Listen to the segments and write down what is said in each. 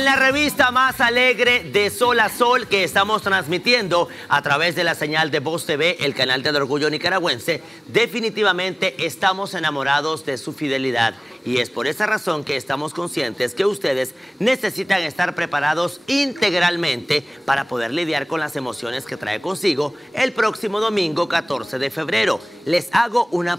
En la revista más alegre de Sol a Sol que estamos transmitiendo a través de la señal de Voz TV, el canal del orgullo nicaragüense, definitivamente estamos enamorados de su fidelidad. Y es por esa razón que estamos conscientes que ustedes necesitan estar preparados integralmente para poder lidiar con las emociones que trae consigo el próximo domingo 14 de febrero. Les hago una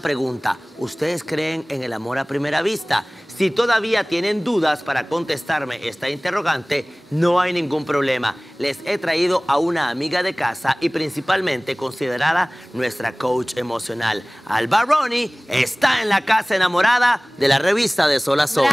pregunta. ¿Ustedes creen en el amor a primera vista? Si todavía tienen dudas para contestarme esta interrogante, no hay ningún problema. Les he traído a una amiga de casa y principalmente considerada nuestra coach emocional. Alba Ronnie está en la casa enamorada de la revista de Sol a Sol.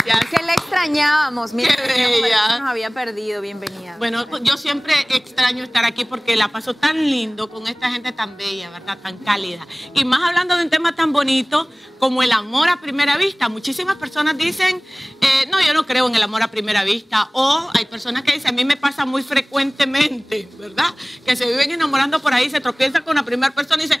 Gracias. Que la extrañábamos. Mira, bella. nos había perdido. Bienvenida. Bueno, yo siempre extraño estar aquí porque la paso tan lindo con esta gente tan bella, ¿verdad? Tan cálida. Y más hablando de un tema tan bonito como el amor a primera vista. Muchísimas personas dicen, eh, no, yo no creo en el amor a primera vista. O hay personas que dicen, a mí me pasa muy frecuentemente, ¿verdad? Que se viven enamorando por ahí, se tropiezan con la primera persona y dicen,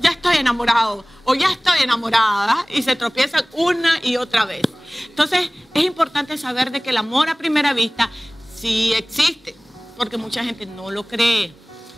ya estoy enamorado o ya estoy enamorada y se tropiezan una y otra vez. Entonces, es importante saber de que el amor a primera vista sí existe, porque mucha gente no lo cree.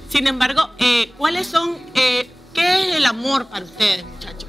Sin embargo, eh, ¿cuáles son, eh, qué es el amor para ustedes, muchachos?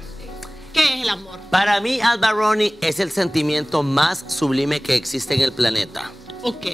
¿Qué es el amor? Para mí, Alba Ronnie es el sentimiento más sublime que existe en el planeta. Ok.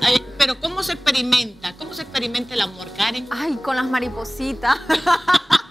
Ay, pero ¿cómo se experimenta? ¿Cómo se experimenta el amor, Karen? Ay, con las maripositas.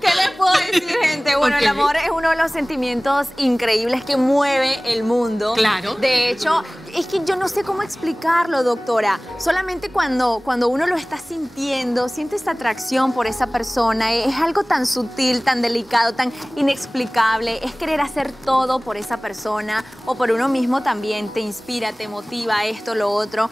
¿Qué les puedo decir, gente? Bueno, el amor es uno de los sentimientos increíbles que mueve el mundo. Claro. De hecho, es que yo no sé cómo explicarlo, doctora. Solamente cuando, cuando uno lo está sintiendo, siente esta atracción por esa persona, es algo tan sutil, tan delicado, tan inexplicable. Es querer hacer todo por esa persona o por uno mismo también. Te inspira, te motiva, esto, lo otro.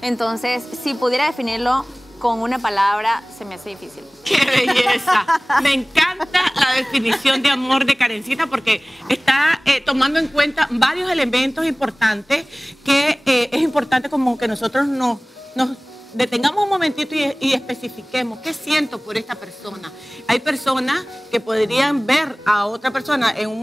Entonces, si pudiera definirlo con una palabra, se me hace difícil. ¡Qué belleza! Me encanta la definición de amor de Karencita porque está eh, tomando en cuenta varios elementos importantes que eh, es importante como que nosotros nos, nos detengamos un momentito y, y especifiquemos qué siento por esta persona. Hay personas que podrían ver a otra persona en un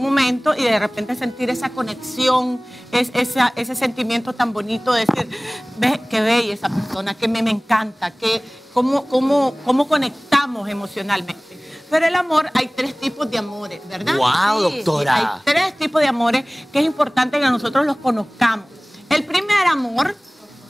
momento y de repente sentir esa conexión, es, esa- ese sentimiento tan bonito de decir, ve qué bella esa persona, que me, me encanta, que cómo, cómo, cómo conectamos emocionalmente. Pero el amor, hay tres tipos de amores, ¿verdad? ¡Wow, Sí, doctora! Hay tres tipos de amores que es importante que nosotros los conozcamos. El primer amor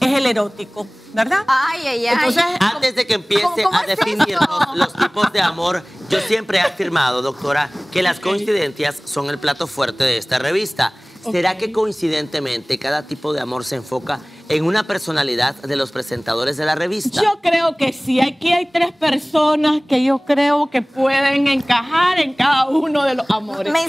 es el erótico, ¿verdad? Ay, ay, ay. Entonces, Antes de que empiece ¿Cómo- cómo a es definir eso? los, los tipos de amor, yo siempre he afirmado, doctora, que las coincidencias son el plato fuerte de esta revista. ¿Será que coincidentemente cada tipo de amor se enfoca en una personalidad de los presentadores de la revista? Yo creo que sí. Aquí hay tres personas que yo creo que pueden encajar en cada uno de los amores. Los-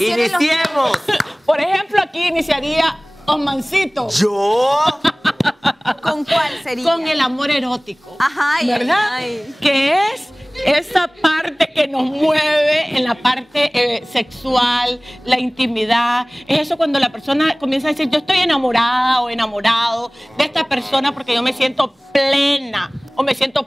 ¡Iniciemos! Por ejemplo, aquí iniciaría Osmancito ¿Yo? ¿Con cuál sería? con el amor erótico. Ajá, ay, ¿Verdad? ay, ay. Que es esa parte que nos mueve en la parte eh, sexual, la intimidad. Es eso cuando la persona comienza a decir, yo estoy enamorada o enamorado de esta persona porque yo me siento plena o me siento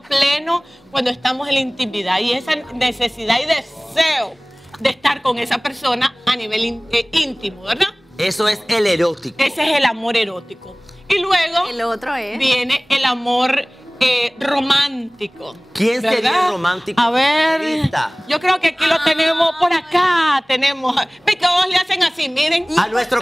pleno cuando estamos en la intimidad. Y esa necesidad y deseo de estar con esa persona a nivel eh, íntimo, ¿verdad? Eso es el erótico. Ese es el amor erótico. Y luego El otro es. viene el amor eh, romántico. ¿Quién sería ¿verdad? el romántico A ver, yo creo que aquí lo tenemos por acá. Tenemos. Ve que vos le hacen así, miren. A nuestro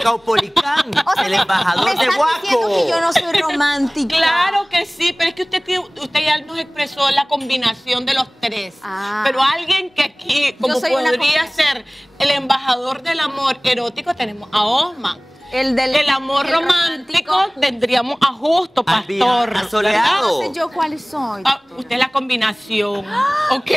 Caupolicán, O sea, el embajador me de Huaco. que yo no soy romántica. Claro que sí, pero es que usted, tiene- usted ya nos expresó la combinación de los tres. Ah. Pero alguien que aquí, como podría ser el embajador del amor erótico, tenemos a Osman. El del El amor el romántico, tendríamos a Justo, Pastor. asoleado. ¿verdad? Entonces, ¿yo cuál soy? Ah, usted es la combinación. Ok,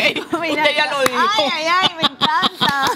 Mira, usted ya lo dijo. Ay, ay, ay, me encanta.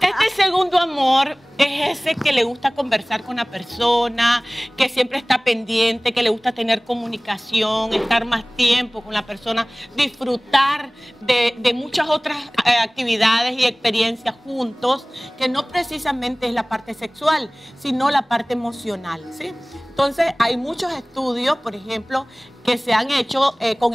Este segundo amor es ese que le gusta conversar con la persona, que siempre está pendiente, que le gusta tener comunicación, estar más tiempo con la persona, disfrutar de, muchas otras eh, actividades y experiencias juntos, que no precisamente es la parte sexual, sino la parte emocional. ¿sí? Entonces, hay muchos estudios, por ejemplo, que se han hecho eh, con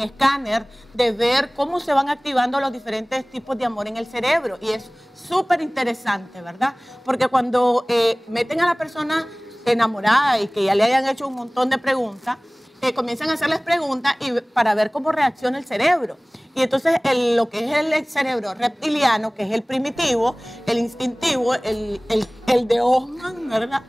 escáner de ver cómo se van activando los diferentes tipos de amor en el cerebro. Y es súper interesante, ¿verdad? Porque cuando eh, meten a la persona enamorada y que ya le hayan hecho un montón de preguntas, eh, comienzan a hacerles preguntas y, para ver cómo reacciona el cerebro. Y entonces lo que es el cerebro reptiliano, que es el primitivo, el instintivo, el, el, de Osman, ¿verdad?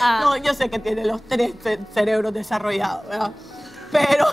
Ah. No, yo sé que tiene los tres cerebros desarrollados, ¿verdad? Pero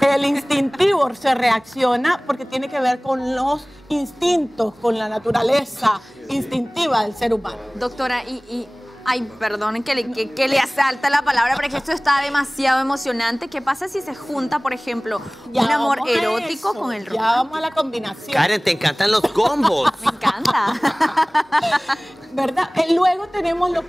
el instintivo se reacciona porque tiene que ver con los instintos, con la naturaleza instintiva del ser humano. Doctora, y Ay, perdón que le, que, le asalta la palabra, pero es que esto está demasiado emocionante. ¿Qué pasa si se junta, por ejemplo, un amor erótico con el romántico? Ya vamos a la combinación. Karen, te encantan los combos. Me encanta. ¿Verdad? Eh, luego tenemos lo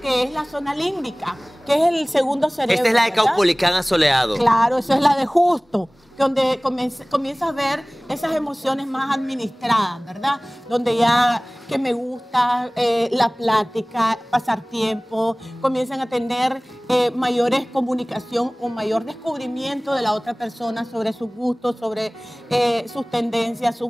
que es la zona límbica, que es el segundo cerebro. Esta es la de Caupolicán asoleado. Claro, eso es la de justo donde comienzas a ver esas emociones más administradas, ¿verdad? Donde ya que me gusta eh, la plática, pasar tiempo, comienzan a tener eh, mayores comunicación o mayor descubrimiento de la otra persona sobre sus gustos, sobre eh, sus tendencias, sus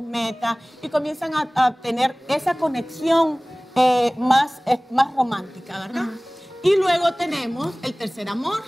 metas, y comienzan a, tener esa conexión más, más romántica, ¿verdad? Y luego tenemos el tercer amor,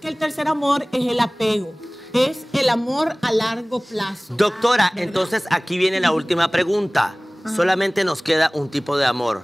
que el tercer amor es el apego es el amor a largo plazo. Doctora, entonces aquí viene la última pregunta. Solamente nos queda un tipo de amor.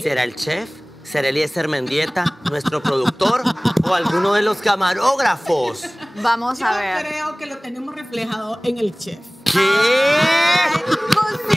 ¿Será el chef? ¿Será Eliezer Mendieta, nuestro productor o alguno de los camarógrafos? Vamos a ver. Yo creo que lo tenemos reflejado en el chef. ¿Qué?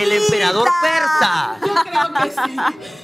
el emperador persa. Yo creo que sí.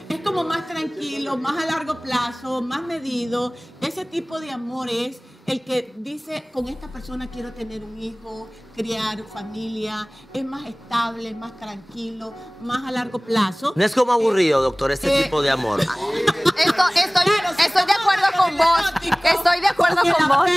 Es como más tranquilo, más a largo plazo, más medido. Ese tipo de amor es el que dice, con esta persona quiero tener un hijo, criar familia, es más estable, es más tranquilo, más a largo plazo. No es como aburrido, doctor, este eh, tipo de amor. estoy, de acuerdo con vos. Estoy de acuerdo con vos.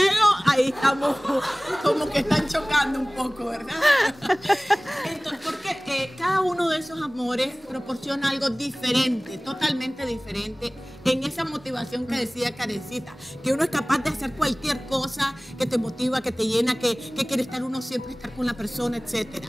ahí estamos como que están proporciona algo diferente, totalmente diferente, en esa motivación que decía Karencita, que uno es capaz de hacer cualquier cosa que te motiva, que te llena, que, quiere estar uno siempre, estar con la persona, etc.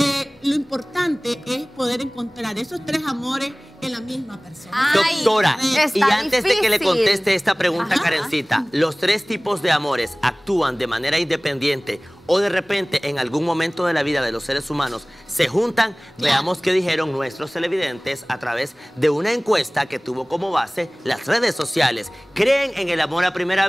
Eh, lo importante es poder encontrar esos tres amores en la misma persona. Doctora, y antes de que le conteste esta pregunta, Karencita, ¿los tres tipos de amores actúan de manera independiente o de repente en algún momento de la vida de los seres humanos se juntan? Veamos qué dijeron nuestros televidentes a través de una encuesta que tuvo como base las redes sociales. ¿Creen en el amor a primera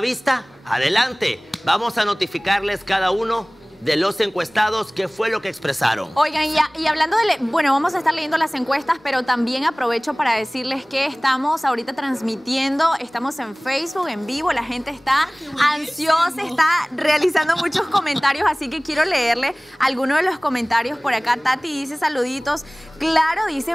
vista? Adelante, vamos a notificarles cada uno de los encuestados, ¿qué fue lo que expresaron? Oigan, y, hablando de, bueno, vamos a estar leyendo las encuestas, pero también aprovecho para decirles que estamos ahorita transmitiendo, estamos en Facebook, en vivo, la gente está ansiosa, está realizando muchos comentarios, así que quiero leerle algunos de los comentarios por acá. Tati dice saluditos, claro, dice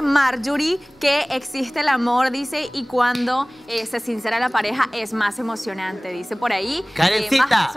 Marjorie, que existe el amor, dice, y cuando eh, se sincera la pareja es más emocionante, dice por ahí. Karencita,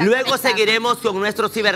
luego seguiremos con nuestros ciber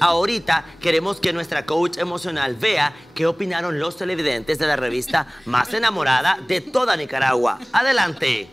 ahorita queremos que nuestra coach emocional vea qué opinaron los televidentes de la revista más enamorada de toda Nicaragua. Adelante.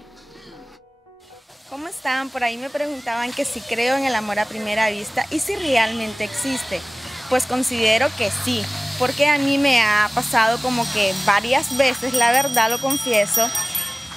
¿Cómo están? Por ahí me preguntaban que si creo en el amor a primera vista y si realmente existe. Pues considero que sí, porque a mí me ha pasado como que varias veces, la verdad lo confieso,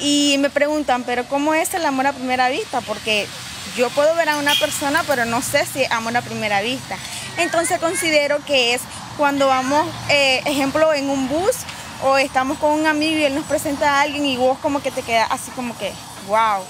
y me preguntan, pero ¿cómo es el amor a primera vista? Porque yo puedo ver a una persona, pero no sé si amor a primera vista. Entonces considero que es cuando vamos, eh, ejemplo, en un bus o estamos con un amigo y él nos presenta a alguien y vos como que te quedas así como que, wow,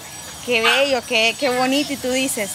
qué bello, qué, qué bonito y tú dices,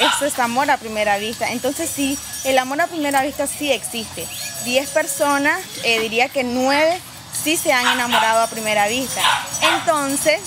eso es amor a primera vista. Entonces sí, el amor a primera vista sí existe. Diez personas, eh, diría que nueve sí se han enamorado a primera vista. Entonces,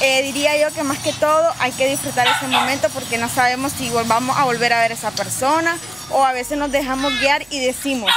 eh, diría yo que más que todo hay que disfrutar ese momento porque no sabemos si vamos a volver a ver a esa persona o a veces nos dejamos guiar y decimos,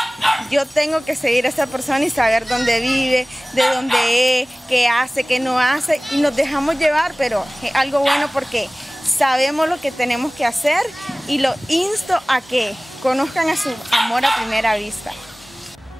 yo tengo que seguir a esa persona y saber dónde vive, de dónde es, qué hace, qué no hace y nos dejamos llevar, pero es algo bueno porque sabemos lo que tenemos que hacer y lo insto a que conozcan a su amor a primera vista.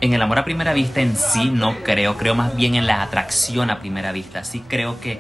En el amor a primera vista en sí no creo, creo más bien en la atracción a primera vista. Sí creo que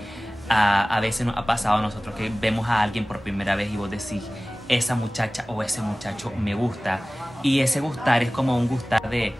a, veces nos ha pasado a nosotros que vemos a alguien por primera vez y vos decís, esa muchacha o ese muchacho me gusta. Y ese gustar es como un gustar de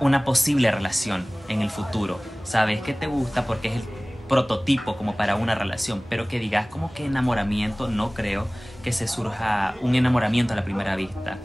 una posible relación en el futuro. Sabes que te gusta porque es prototipo como para una relación, pero que digas como que enamoramiento, no creo que se surja un enamoramiento a la primera vista.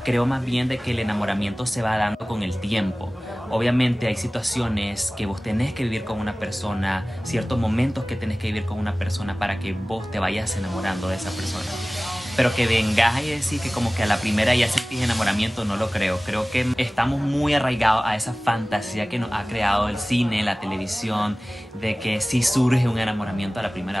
Creo más bien de que el enamoramiento se va dando con el tiempo. Obviamente hay situaciones que vos tenés que vivir con una persona, ciertos momentos que tenés que vivir con una persona para que vos te vayas enamorando de esa persona. Pero que vengas y decir que como que a la primera ya sentís enamoramiento, no lo creo. Creo que estamos muy arraigados a esa fantasía que nos ha creado el cine, la televisión, de que sí surge un enamoramiento a la primera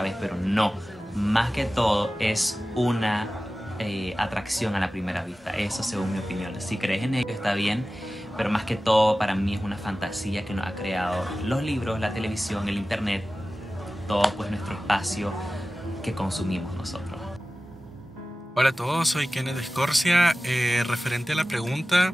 vez, pero no. Más que todo es una eh, atracción a la primera vista. Eso según mi opinión. Si crees en ello está bien, pero más que todo para mí es una fantasía que nos ha creado los libros, la televisión, el internet, todo pues nuestro espacio que consumimos nosotros. Hola a todos, soy Kenneth Escorcia. Eh, referente a la pregunta,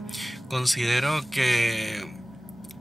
considero que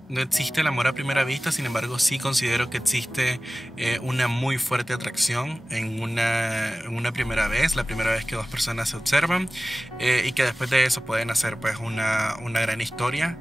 no existe el amor a primera vista, sin embargo sí considero que existe eh, una muy fuerte atracción en una, una, primera vez, la primera vez que dos personas se observan eh, y que después de eso pueden hacer pues una, una gran historia.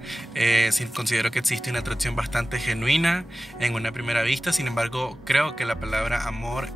sí, considero que existe una atracción bastante genuina en una primera vista, sin embargo creo que la palabra amor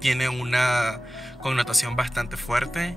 tiene una connotación bastante fuerte.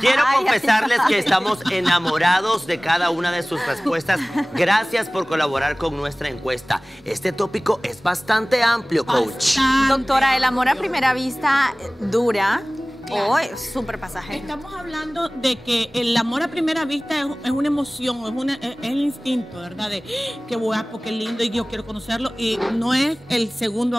Quiero confesarles que estamos enamorados de cada una de sus respuestas. Gracias por colaborar con nuestra encuesta. Este tópico es bastante amplio, coach. Doctora, el amor a primera vista dura. Oh, súper pasaje. Estamos hablando de que el amor a primera vista es, una emoción, es, una, es, el instinto, ¿verdad? De qué guapo, qué lindo y yo quiero conocerlo. Y no es el segundo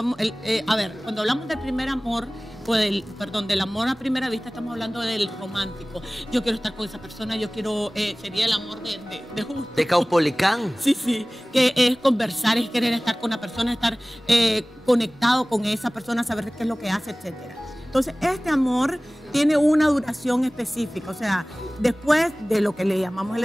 amor. Eh, a ver, cuando hablamos del primer amor, pues perdón, del amor a primera vista estamos hablando del romántico. Yo quiero estar con esa persona, yo quiero, eh, sería el amor de, de, de justo. De Caupolicán. Sí, sí, que es conversar, es querer estar con la persona, estar eh, conectado con esa persona, saber qué es lo que hace, etcétera. Entonces, este amor tiene una duración específica, o sea, después de lo que le llamamos el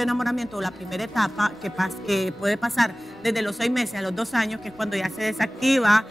enamoramiento, la primera etapa, que, puede pasar desde los seis meses a los dos años, que es cuando ya se desactiva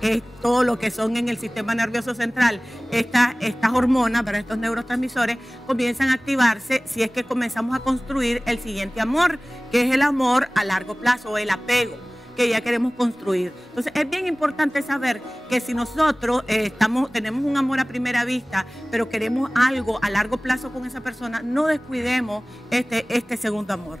todo lo que son en el sistema nervioso central, estas, hormonas, estos neurotransmisores, comienzan a activarse si es que comenzamos a construir el siguiente amor, que es el amor a largo plazo el apego que ya queremos construir. Entonces es bien importante saber que si nosotros eh, estamos, tenemos un amor a primera vista, pero queremos algo a largo plazo con esa persona, no descuidemos este, este segundo amor.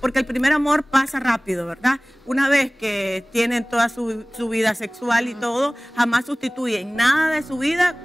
Porque el primer amor pasa rápido, ¿verdad? Una vez que tienen toda su, su vida sexual y todo, jamás sustituyen nada de su vida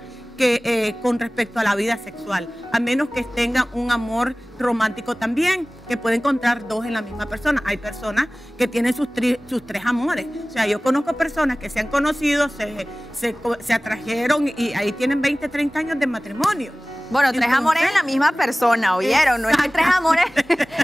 que eh, con respecto a la vida sexual, a menos que tengan un amor romántico también, que puede encontrar dos en la misma persona. Hay personas que tienen sus, sus tres amores. O sea, yo conozco personas que se han conocido, se, se, atrajeron y ahí tienen 20, 30 años de matrimonio. Bueno, tres amores en la misma persona, ¿oyeron? No es que tres amores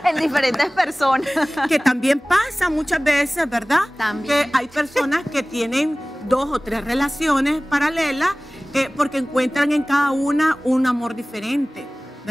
en diferentes personas. Que también pasa muchas veces, ¿verdad? También. Que hay personas que tienen dos o tres relaciones paralelas eh, porque encuentran en cada una un amor diferente.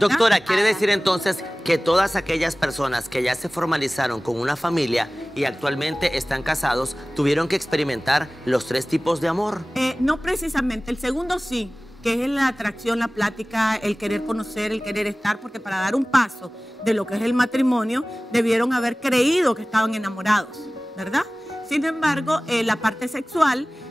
Doctora, ¿quiere decir entonces que todas aquellas personas que ya se formalizaron con una familia y actualmente están casados tuvieron que experimentar los tres tipos de amor? Eh, no precisamente, el segundo sí, que es la atracción, la plática, el querer conocer, el querer estar, porque para dar un paso de lo que es el matrimonio debieron haber creído que estaban enamorados, ¿verdad? Sin embargo, eh, la parte sexual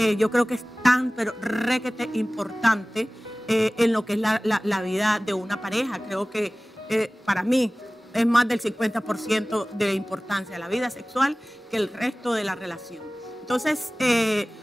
eh, yo creo que es tan, pero requete importante eh, en lo que es la, vida de una pareja. Creo que eh, para mí es más del 50% de importancia la vida sexual que el resto de la relación. Entonces,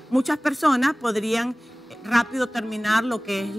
muchas personas podrían rápido terminar lo que es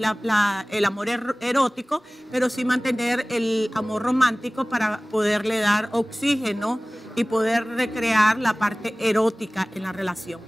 el amor er, erótico, pero sí mantener el amor romántico para poderle dar oxígeno y poder recrear la parte erótica en la relación.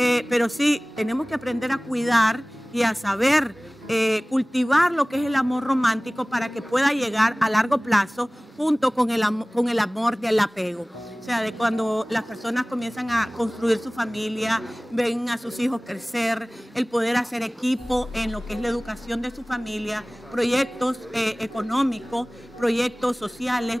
Eh, pero sí, tenemos que aprender a cuidar y a saber eh, cultivar lo que es el amor romántico para que pueda llegar a largo plazo junto con el, con el amor del apego. O sea, de cuando las personas comienzan a construir su familia, ven a sus hijos crecer, el poder hacer equipo en lo que es la educación de su familia, proyectos eh, económicos, proyectos sociales,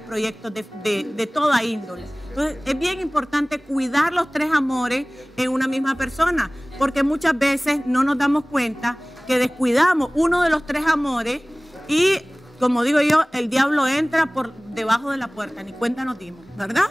proyectos de toda índole. Entonces, es bien importante cuidar los tres amores en una misma persona, porque muchas veces no nos damos cuenta que descuidamos uno de los tres amores y, como digo yo, el diablo entra por debajo de la puerta, ni cuenta nos dimos, ¿verdad?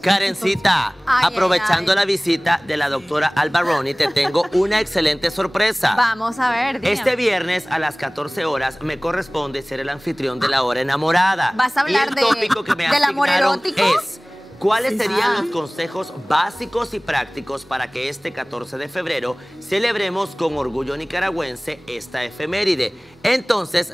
Karencita, Ay, aprovechando ay, ay. la visita de la doctora Albaroni, te tengo una excelente sorpresa. Vamos a ver, dígame. Este viernes a las 14 horas me corresponde ser el anfitrión de la hora enamorada. ¿Vas a hablar y el de- tópico que me del amor erótico? es ¿Cuáles serían Ah. los consejos básicos y prácticos para que este 14 de febrero celebremos con orgullo nicaragüense esta efeméride? Entonces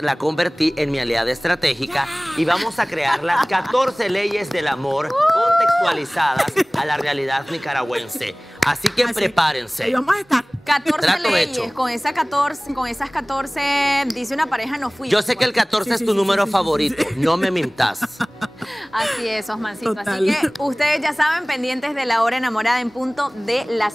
la convertí en mi aliada estratégica y vamos a crear las 14 leyes del amor contextualizadas a la realidad nicaragüense. Así que Así- prepárense. Ahí vamos a estar. 14 Trato leyes, hecho. con, esa 14, con esas 14, dice una pareja, no fui. Yo sé que el 14 Sí, es tu sí, número sí, sí, favorito, no me mintas. Así es, Osmancito. Total. Así que ustedes ya saben, pendientes de la hora enamorada en punto de las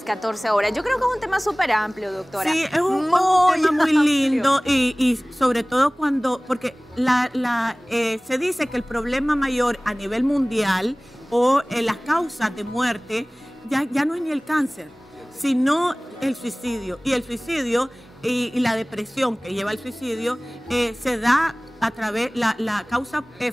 14 horas. Yo creo que es un tema súper amplio, doctora. Sí, es un, Muy tema muy lindo y, y sobre todo cuando, porque la, la, eh, se dice que el problema mayor a nivel mundial o eh, las causas de muerte ya, ya no es ni el cáncer, sino el suicidio. Y el suicidio y, y la depresión que lleva al suicidio eh, se da a través, la, la causa eh,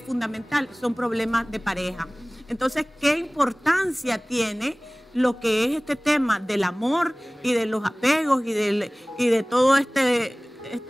fundamental son problemas de pareja. Entonces, ¿qué importancia tiene lo que es este tema del amor y de los apegos y, del, y de todo este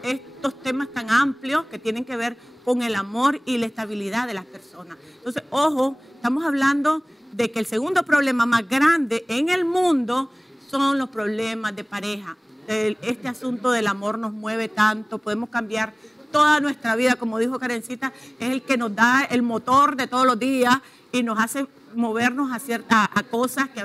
estos temas tan amplios que tienen que ver con el amor y la estabilidad de las personas. Entonces, ojo, estamos hablando de que el segundo problema más grande en el mundo son los problemas de pareja. Este asunto del amor nos mueve tanto, podemos cambiar toda nuestra vida, como dijo Karencita, es el que nos da el motor de todos los días y nos hace movernos a, cierta, a cosas que a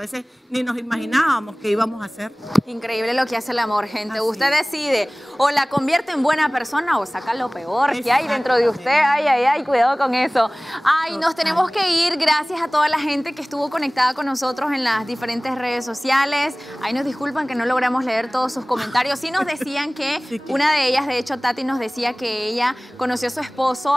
veces ni nos imaginábamos que íbamos a hacer. Increíble lo que hace el amor, gente. Así usted es. decide o la convierte en buena persona o saca lo peor que hay dentro de usted. Ay, ay, ay, cuidado con eso. Ay, nos tenemos que ir. Gracias a toda la gente que estuvo conectada con nosotros en las diferentes redes sociales. Ay, nos disculpan que no logramos leer todos sus comentarios. Sí nos decían que una de ellas, de hecho, Tati nos decía que ella conoció a su esposo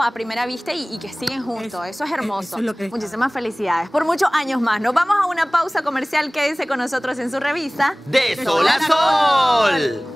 a primera vista y, y que siguen juntos. Eso, Eso, es eso hermoso. es. Muchísimas felicidades. Por muchos años más. Nos vamos a una pausa comercial. Quédense con nosotros en su revista. De sol a sol.